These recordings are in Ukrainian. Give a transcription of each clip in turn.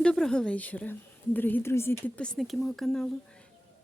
Доброго вечора, дорогі друзі, і підписники мого каналу.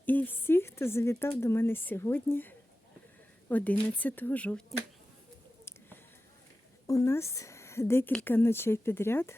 І всі, хто завітав до мене сьогодні, 11 жовтня. У нас декілька ночей підряд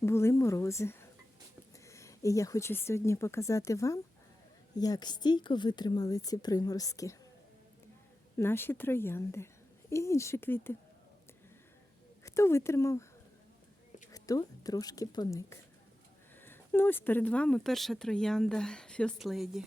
були морози. І я хочу сьогодні показати вам, як стійко витримали ці приморозки. Наші троянди і інші квіти. Хто витримав, хто трошки поник. Ну, ось перед вами перша троянда First Lady.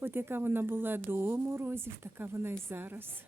От яка вона була до морозів, така вона і зараз.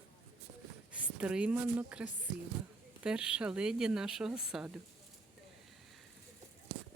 Стримано красива. Перша леді нашого саду.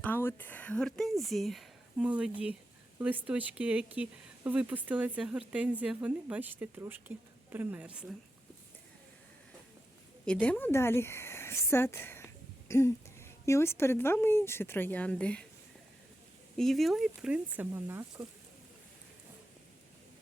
А от гортензії молоді, листочки, які випустила ця гортензія, вони, бачите, трошки примерзли. Ідемо далі в сад. І ось перед вами інші троянди. Ювілей принца Монако.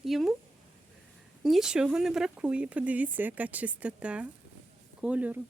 Йому нічого не бракує. Подивіться, яка чистота кольору,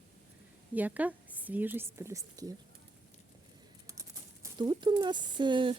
яка свіжість пелюстків. Тут у нас е,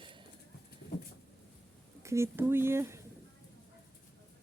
квітує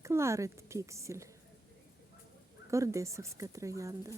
Кларет Піксель, Кордесовська троянда.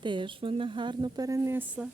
Теж вона гарно перенесла.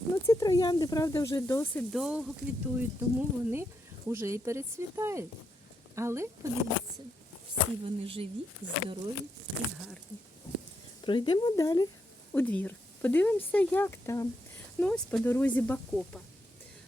Ну, ці троянди, правда, вже досить довго квітують, тому вони вже і перецвітають. Але подивіться, всі вони живі, здорові і гарні. Пройдемо далі у двір. Подивимося, як там. Ну, ось по дорозі Бакопа.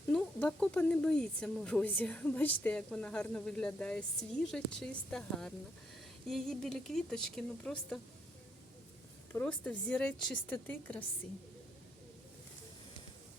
Ну, Бакопа не боїться морозів. Бачите, як вона гарно виглядає. Свіжа, чиста, гарна. Її білі квіточки, ну просто Просто взірець чистоти і краси.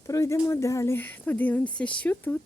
Пройдемо далі, подивимося, що тут.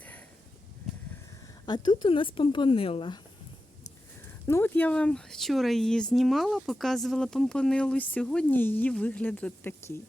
А тут у нас помпонелла. Ну от я вам вчора її знімала, показувала помпонеллу, сьогодні її вигляд от такий.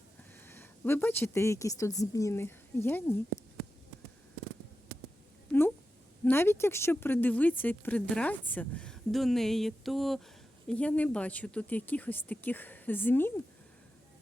Ви бачите якісь тут зміни? Я ні. Ну, навіть якщо придивитися і придратися до неї, то я не бачу тут якихось таких змін,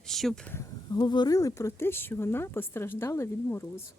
щоб говорили про те, що вона постраждала від морозу.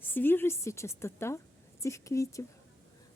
Свіжість і чистота цих квітів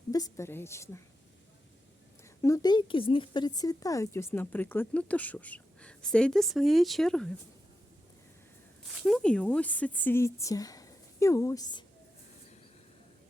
безперечна. Ну, деякі з них перецвітають, ось, наприклад, ну то що ж, все йде своєю чергою. Ну і ось соцвіття, і ось.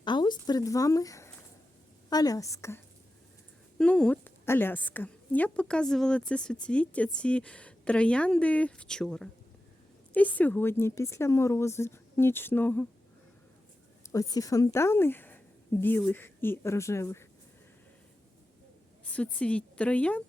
А ось перед вами Аляска. Ну от, Аляска. Я показувала це суцвіття, ці троянди вчора. І сьогодні, після морозу нічного, оці фонтани білих і рожевих суцвіть троянд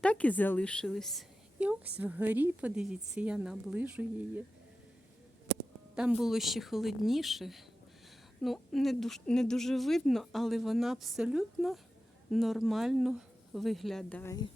так і залишились. І ось вгорі, подивіться, я наближу її. Там було ще холодніше. Ну, не дуже, не дуже видно, але вона абсолютно нормально виглядає.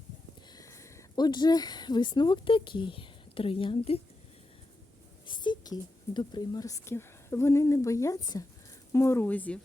Отже, висновок такий. Троянди стійкі до приморозків. Вони не бояться морозів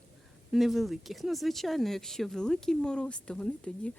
невеликих. Ну, звичайно, якщо великий мороз, то вони тоді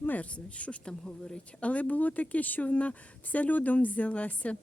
мерзнуть. Що ж там говорить? Але було таке, що вона вся льодом взялася.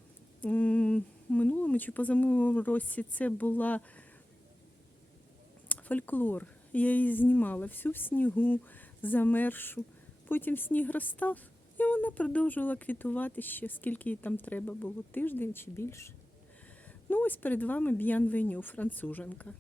Минулому чи позаминулому році це була фольклор. Я її знімала всю в снігу, замершу. Потім сніг розстав, і вона продовжувала квітувати ще, скільки їй там треба було, тиждень чи більше. Ну, ось перед вами Б'ян Веню, француженка.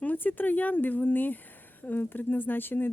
Ну, ці троянди, вони е, предназначені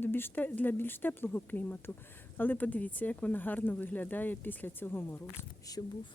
для більш теплого клімату. Але подивіться, як вона гарно виглядає після цього морозу, що був.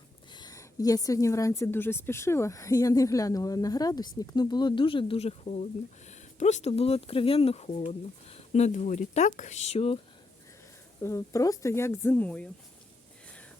Я сьогодні вранці дуже спішила, я не глянула на градусник, ну було дуже-дуже холодно. Просто було откровенно холодно на дворі. Так, що е, просто як зимою.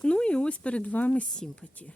Ну і ось перед вами сімпаті.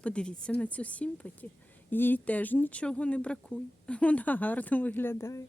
Подивіться на цю сімпаті. Їй теж нічого не бракує. Вона гарно виглядає.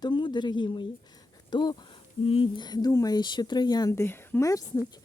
Тому, дорогі мої, хто думає, що троянди мерзнуть,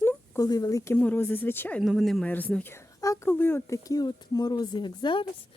ну, коли великі морози, звичайно, вони мерзнуть. А коли от такі от морози, як зараз,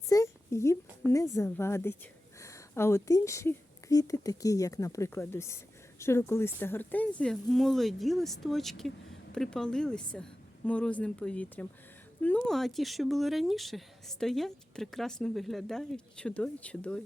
це їм не завадить. А от інші квіти, такі, як, наприклад, ось широколиста гортензія, молоді листочки припалилися, морозним повітрям. Ну, а ті, що були раніше, стоять, прекрасно виглядають, чудові, чудові.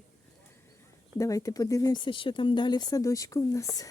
Давайте подивимося, що там далі в садочку у нас.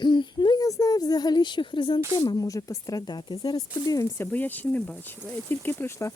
Ну, я знаю взагалі, що хризантема може пострадати. Зараз подивимося, бо я ще не бачила. Я тільки прийшла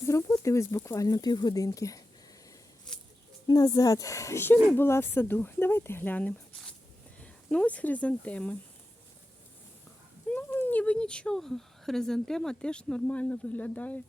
з роботи, ось буквально півгодинки назад. Ще не була в саду. Давайте глянемо. Ну, ось хризантеми. Ну, ніби нічого. Хризантема теж нормально виглядає.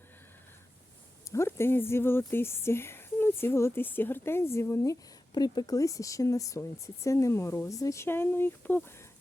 Гортензії волотисті. Ну, ці волотисті гортензії, вони припеклися ще на сонці. Це не мороз, звичайно, їх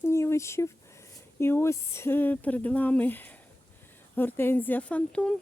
понівечив. І ось е, перед вами гортензія фантом.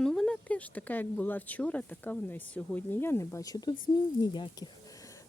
Ну, вона теж така, як була вчора, така вона і сьогодні. Я не бачу тут змін ніяких.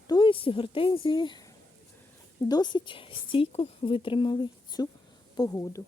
Тобто гортензії досить стійко витримали цю погоду.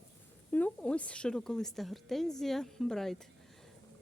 Ну, ось широколиста гортензія Брайт.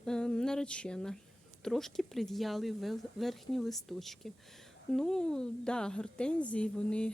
Е, наречена. Трошки прив'яли верхні листочки. Ну, да, гортензії вони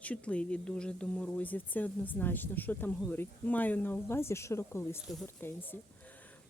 чутливі дуже до морозів. Це однозначно. Що там говорить? Маю на увазі широколисту гортензію.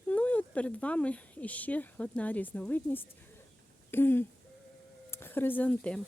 Ну і от перед вами іще одна різновидність хризантем.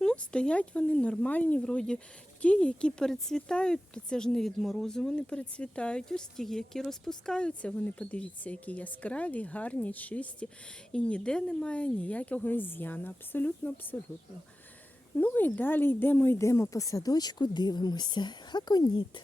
Ну, стоять вони нормальні, вроді. Ті, які перецвітають, то це ж не від морозу, вони перецвітають. Ось ті, які розпускаються, вони подивіться, які яскраві, гарні, чисті. І ніде немає ніякого з'яна. Абсолютно, абсолютно. Ну і далі йдемо, йдемо по садочку, дивимося. Аконіт.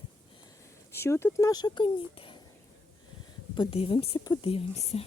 Що тут наш аконіт? Подивимося, подивимося.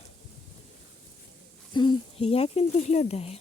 Як він виглядає?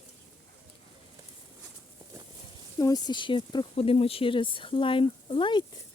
Ну, ось ще проходимо через Lime Light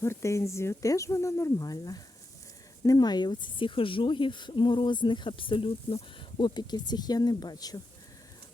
гортензію. Теж вона нормальна. Немає оці цих ожогів морозних абсолютно. Опіків цих я не бачу.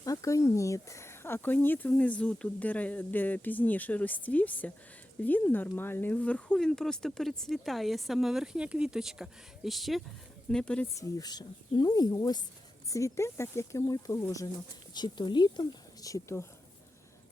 Аконіт. Аконіт внизу, тут, де, де пізніше розцвівся, він нормальний. Вверху він просто перецвітає, саме верхня квіточка і ще не перецвівша. Ну і ось цвіте, так як йому й положено. Чи то літом, чи то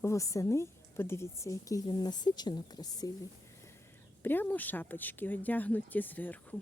восени. Подивіться, який він насичено красивий. Прямо шапочки одягнуті зверху.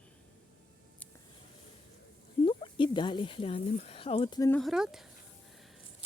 Ну і далі глянемо. А от виноград,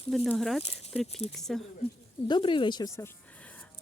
виноград припікся. Добрий вечір, Саш.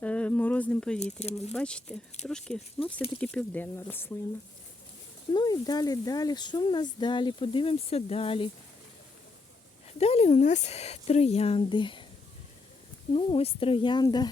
Е, Морозним повітрям. От Бачите, трошки, ну, все-таки південна рослина. Ну і далі, далі. Що в нас далі? Подивимося далі. Далі у нас троянди. Ну, ось троянда.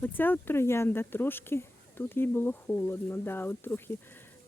Оця от троянда трошки, тут їй було холодно, да, от трохи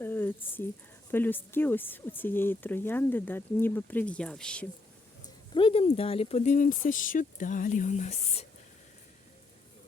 е, ці пелюстки ось у цієї троянди, да, ніби прив'явші. Пройдемо далі, подивимося, що далі у нас.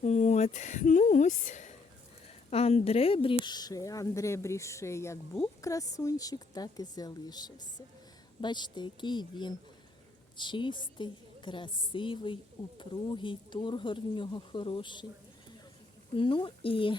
От, ну ось Андре Бріше. Андре Бріше як був красунчик, так і залишився. Бачите, який він чистий, красивий, упругий, тургор в нього хороший. Ну і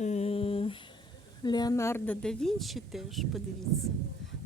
е, Леонардо да Вінчі теж, подивіться.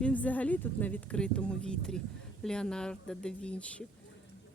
Він взагалі тут на відкритому вітрі Леонардо да Вінчі.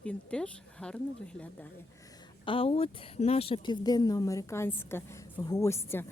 Він теж гарно виглядає. А от наша південноамериканська гостя,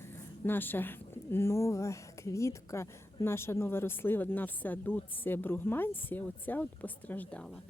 наша нова квітка, наша нова рослина в саду це бругмансія, оця от постраждала.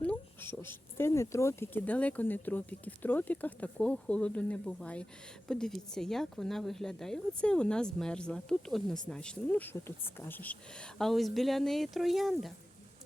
Ну що ж, це не тропіки, далеко не тропіки. В тропіках такого холоду не буває. Подивіться, як вона виглядає. Оце вона змерзла. Тут однозначно. Ну що тут скажеш? А ось біля неї троянда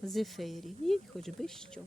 зефейрі. Їй хоч би що.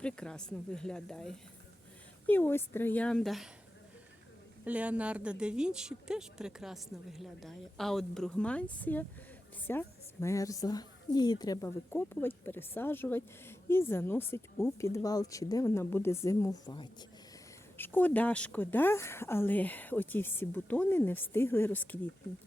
Прекрасно виглядає. І ось троянда Леонардо да Вінчі теж прекрасно виглядає. А от бругмансія вся змерзла. Її треба викопувати, пересаджувати і заносити у підвал, чи де вона буде зимувати. Шкода, шкода, але оті всі бутони не встигли розквітнути.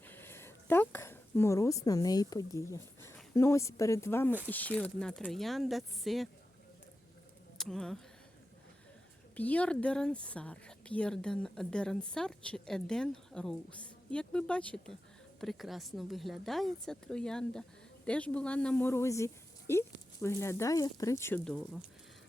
Так мороз на неї подіяв. Ну ось перед вами іще одна троянда. Це П'єр де Рансар. П'єр де- де Рансар чи Еден Роуз. Як ви бачите, прекрасно виглядає ця троянда. Теж була на морозі і виглядає причудово.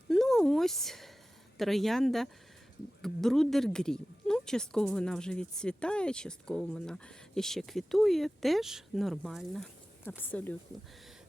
Ну, ось троянда Брудер Грін. Ну, частково вона вже відцвітає, частково вона ще квітує, теж нормально, абсолютно.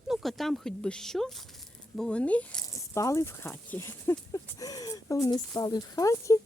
Ну, котам хоч би що, бо вони спали в хаті. Вони спали в хаті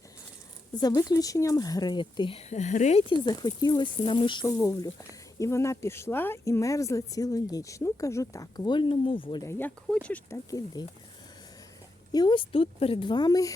за виключенням Грети. Греті захотілося на мишоловлю. І вона пішла і мерзла цілу ніч. Ну, кажу так, вольному воля. Як хочеш, так іди. І ось тут перед вами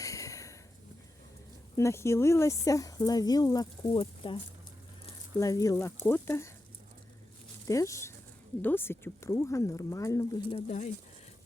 нахилилася лавілла кота. Лавілла кота теж досить упруга, нормально виглядає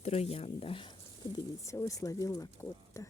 троянда. Подивіться, ось лавілла кота.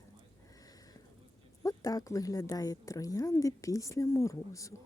Отак виглядає троянди після морозу.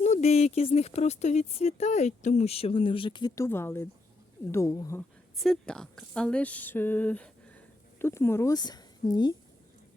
Ну, деякі з них просто відцвітають, тому що вони вже квітували довго. Це так. Але ж е, тут мороз ні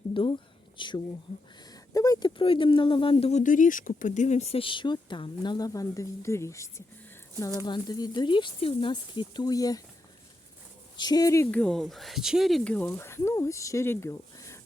до чого. Давайте пройдемо на лавандову доріжку, подивимося, що там на лавандовій доріжці. На лавандовій доріжці у нас квітує Cherry Girl. Cherry Girl. Ну, ось Cherry Girl.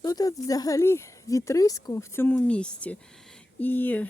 Ну тут взагалі вітрисько в цьому місці. І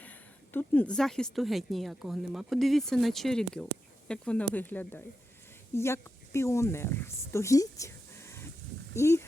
тут захисту геть ніякого нема. Подивіться на Cherry Girl, як вона виглядає. Як піонер стоїть і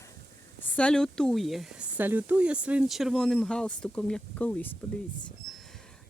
салютує. Салютує своїм червоним галстуком, як колись. Подивіться.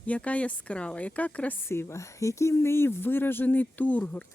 Яка яскрава, яка красива, який в неї виражений тургор.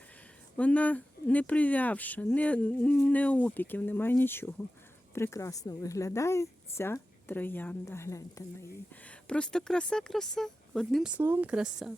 Вона не прив'явша, не, не опіків, немає нічого. Прекрасно виглядає ця троянда. Гляньте на її. Просто краса, краса. Одним словом, краса.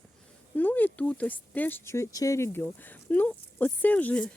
Ну і тут ось теж Girl. Ну, оце вже,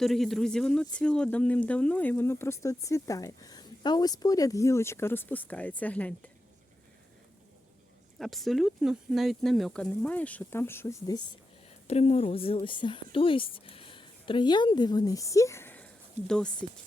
дорогі друзі, воно цвіло давним-давно і воно просто цвітає. А ось поряд гілочка розпускається, гляньте. Абсолютно навіть намека немає, що там щось десь приморозилося. Тобто троянди вони всі досить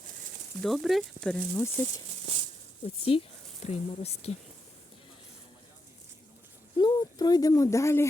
добре переносять оці приморозки. Ну, от пройдемо далі.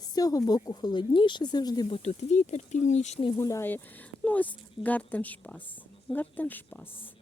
З цього боку холодніше завжди, бо тут вітер північний гуляє. Ну, ось гартеншпас. Гартеншпас.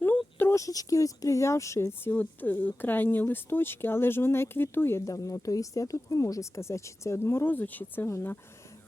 Ну, трошечки ось прив'явши ці от е, крайні листочки, але ж вона і квітує давно. Тобто я тут не можу сказати, чи це від морозу, чи це вона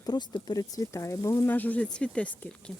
просто перецвітає, бо вона ж вже цвіте скільки.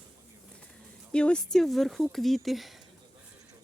І ось ці вверху квіти.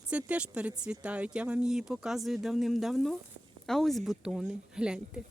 Це теж перецвітають. Я вам її показую давним-давно. А ось бутони. Гляньте.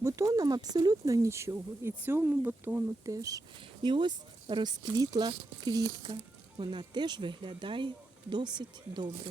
Бутонам абсолютно нічого. І цьому бутону теж. І ось розквітла квітка. Вона теж виглядає досить добре.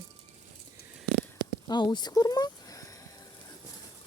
А ось хурма.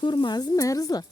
Хурма змерзла.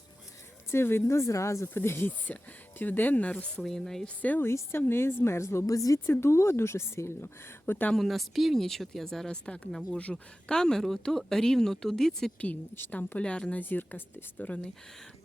Це видно зразу, подивіться, південна рослина, і все листя в неї змерзло, бо звідси дуло дуже сильно. От там у нас північ, от я зараз так навожу камеру, то рівно туди це північ, там полярна зірка з тієї сторони.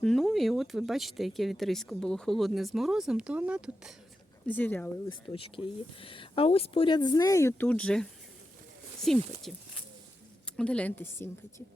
Ну і от ви бачите, яке вітрисько було холодне з морозом, то вона тут зів'яли листочки її. А ось поряд з нею тут же сімпаті. От гляньте сімпаті.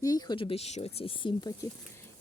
Їй хоч би що цій сімпаті.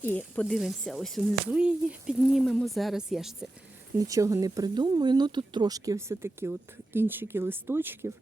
І подивимося, ось унизу її піднімемо зараз. Я ж це нічого не придумую. Ну тут трошки все такі от кінчики листочків.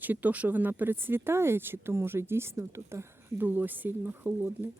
Чи то, що вона перецвітає, чи то може дійсно тут дуло сильно холодне.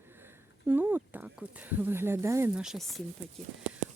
Ну, от так от виглядає наша симпаті.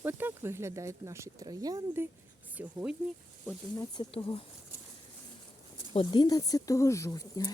Отак виглядають наші троянди сьогодні, 11, 11 жовтня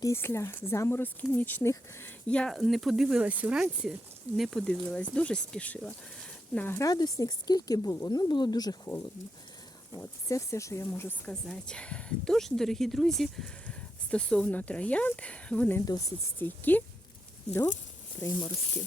після заморозків нічних. Я не подивилась уранці, не подивилась, дуже спішила. На градусник скільки було? Ну, було дуже холодно. От, Це все, що я можу сказати. Тож, дорогі друзі, стосовно троянд, вони досить стійкі до приморозків.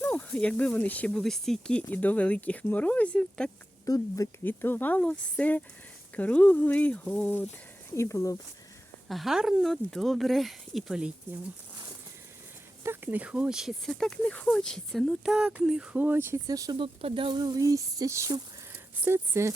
Ну, якби вони ще були стійкі і до великих морозів, так тут би квітувало все круглий год. І було б гарно, добре і по-літньому. Так не хочеться, так не хочеться, ну так не хочеться, щоб обпадали листя, щоб все це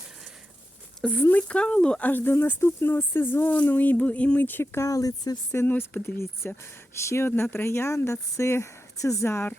зникало аж до наступного сезону, і, ми чекали це все. Ну ось подивіться, ще одна троянда це Цезар.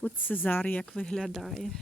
От Цезар як виглядає.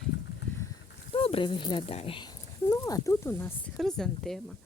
Добре виглядає. Ну, а тут у нас хризантема.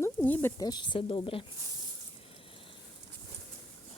Ну, ніби теж все добре.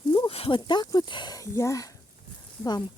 Ну, отак от я вам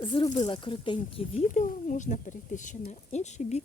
зробила коротеньке відео. Можна перейти ще на інший бік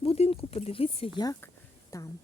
будинку, подивитися, як там,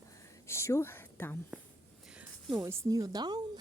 що там. Ну, ось Ньюдаун.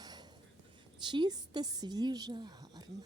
Чисте, свіже, гарне.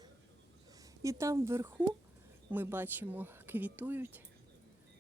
І там вверху ми бачимо, квітують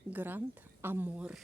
Гранд Амор.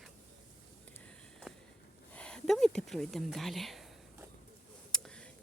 Давайте пройдемо далі.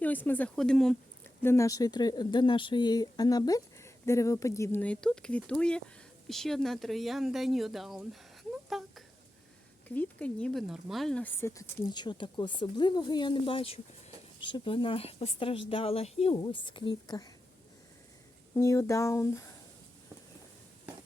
І ось ми заходимо до нашої, до нашої Анабель деревоподібної. Тут квітує ще одна троянда Ньюдаун. Ну так, квітка ніби нормальна, все тут нічого такого особливого я не бачу, щоб вона постраждала. І ось квітка Ньюдаун.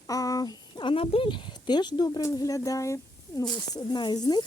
А Анабель теж добре виглядає. Ну, ось одна із них.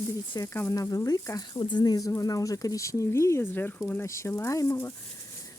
Подивіться, яка вона велика. От знизу вона вже коричневіє, зверху вона ще лаймова.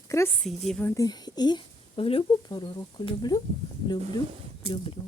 Красиві вони. І в любу пору року люблю, люблю, люблю.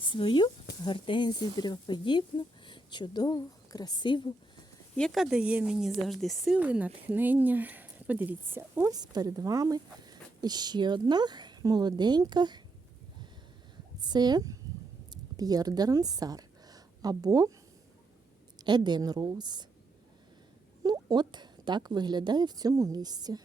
Свою гортензію древоподібну, чудову, красиву, яка дає мені завжди сили, натхнення. Подивіться, ось перед вами іще одна молоденька. Це П'єр де Рансар або Еден Роуз. Ну, от так виглядає в цьому місці.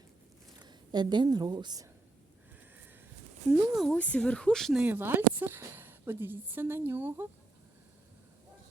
Еден Роуз. Ну, а ось і верхушний вальцер. Подивіться на нього.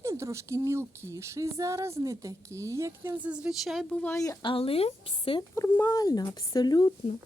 Він трошки мілкіший зараз, не такий, як він зазвичай буває, але все нормально, абсолютно.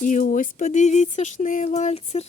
І ось подивіться шнеєвальцер.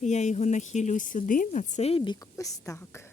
Я його нахилю сюди, на цей бік. Ось так.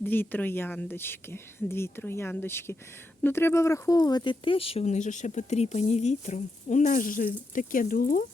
Дві трояндочки. Дві трояндочки. Ну, треба враховувати те, що вони ж ще потріпані вітром. У нас же таке дуло,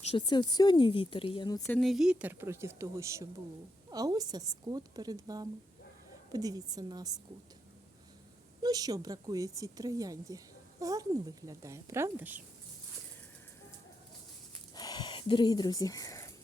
що це от сьогодні вітер є. Ну це не вітер проти того, що було. А ось аскот перед вами. Подивіться на аскот. Ну що бракує цій троянді? Гарно виглядає, правда ж? Дорогі друзі,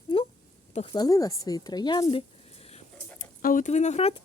ну, похвалила свої троянди. А от виноград,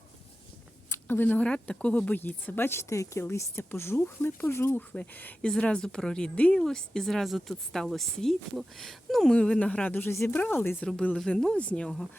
виноград такого боїться. Бачите, яке листя пожухли, пожухли. І зразу прорідилось, і зразу тут стало світло. Ну, ми виноград уже зібрали, і зробили вино з нього.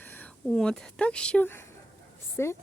От, так що все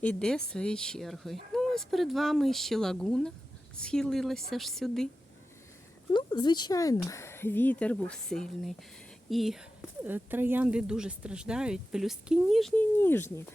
іде своєю чергою. Ну, ось перед вами ще лагуна схилилася аж сюди. Ну, звичайно, вітер був сильний. І е, троянди дуже страждають, пелюстки ніжні, ніжні.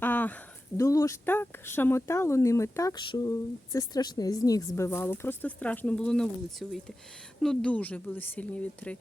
А дуло ж так, шамотало ними так, що це страшне, з ніг збивало. Просто страшно було на вулицю вийти. Ну, дуже були сильні вітри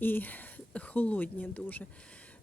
і холодні дуже.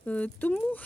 Е, Тому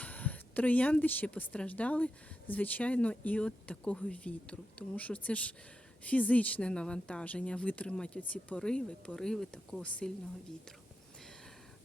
троянди ще постраждали, звичайно, і від такого вітру. Тому що це ж фізичне навантаження витримати оці пориви, пориви такого сильного вітру.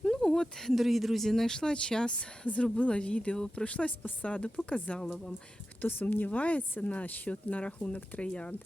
Ну от, дорогі друзі, знайшла час, зробила відео, пройшлась по саду, показала вам, хто сумнівається на, що, на рахунок троянд.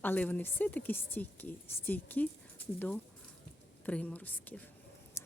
Але вони все-таки стійкі, стійкі до приморозків.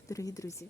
Дорогі друзі,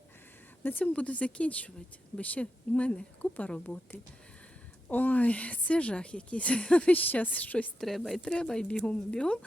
на цьому буду закінчувати, бо ще в мене купа роботи. Ой, це жах якийсь. Весь час щось треба і треба, і бігом, і бігом.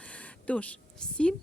Тож, всім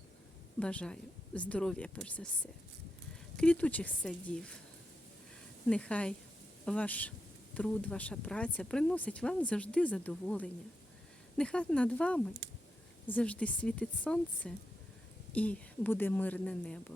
бажаю здоров'я, перш за все, квітучих садів. Нехай ваш труд, ваша праця приносить вам завжди задоволення. Нехай над вами завжди світить сонце і буде мирне небо.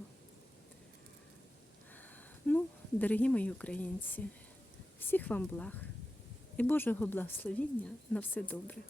Ну, дорогі мої українці, всіх вам благ і Божого благословіння на все добре.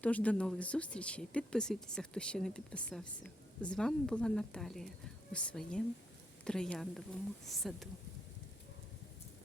Тож до нових зустрічей. Підписуйтеся, хто ще не підписався. З вами була Наталія у своєму трояндовому саду.